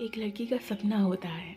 एक लड़की का सपना होता है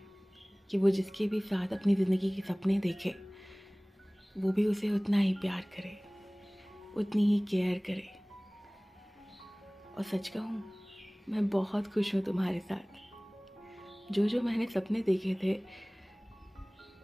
कि वो जिसके भी साथ अपनी ज़िंदगी के सपने देखे, वो भी उसे उतना ही प्यार करे, उतनी ही केयर करे। और सच कहूँ, मैं बहुत खुश हूँ तुम्हारे साथ। जो जो मैंने सपने देखे थे,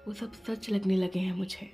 वो सब सच लगने लगे हैं मुझे।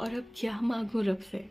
और अब क्या मांगूँ रब से?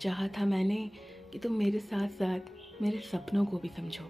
चाहा था मैंने कि तुम मेरे साथ साथ मेरे सपनों को भी समझो।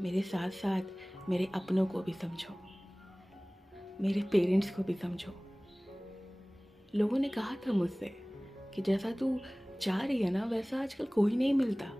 मेरे साथ साथ मेरे अपनों को भी समझो। मेरे पेरेंट्स को भी समझो। लोगों ने कहा था मुझसे कि जैसा तू चाह रही है ना, वैसा आजकल कोई नहीं मिलता।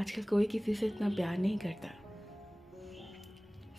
आजकल कोई किसी से इतना प्यार नहीं करता।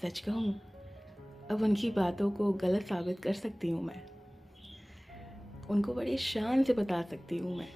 सच कहूँ, अब उनकी बातों को गलत साबित कर सकती हूँ मैं। उनको बड़ी शान से बता सकती हूँ मैं।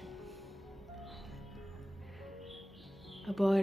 अब और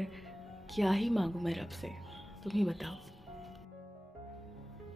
क्या ही मांगू मैं रब से, तुम ही बताओ।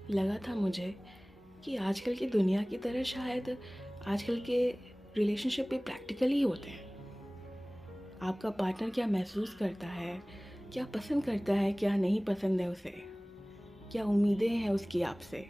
लगा था मुझे कि आजकल की दुनिया की तरह शायद आजकल के रिलेशनशिप भी प्रैक्टिकल होते हैं। आपका पार्टनर क्या महसूस करता है, क्या पसंद करता है, क्या नहीं पसंद है उसे, क्या उम्मीदें हैं उसकी आपसे?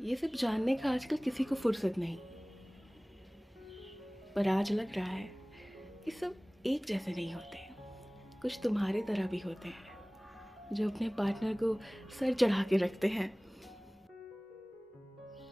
ये सब जानने का आजकल किसी को फुर्सत नहीं। पर आज लग रहा है कि सब एक जैसे नहीं होते। कुछ तुम्हारे तरह भी होते हैं, जो अपने पार्टनर को सर चढ़ा के रखते हैं।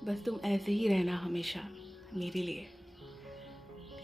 बस तुम ऐसे ही रहना हमेशा मेरे लिए।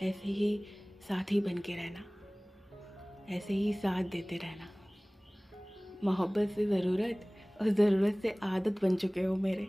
ऐसे ही साथी बन के रहना। ऐसे ही साथ देते रहना। मोहब्बत से ज़रूरत और ज़रूरत से आदत बन चुके हो मेरे।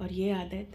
और ये आदत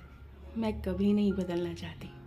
मैं कभी नहीं बदलना चाहती।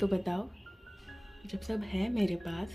तो बताओ, जब सब है मेरे पास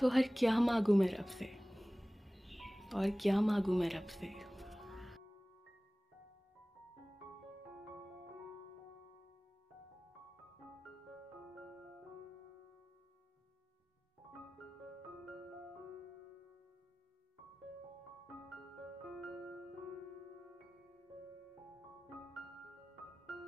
तो हर क्या मांगूँ मैं रब से? और क्या मांगूँ मैं रब से?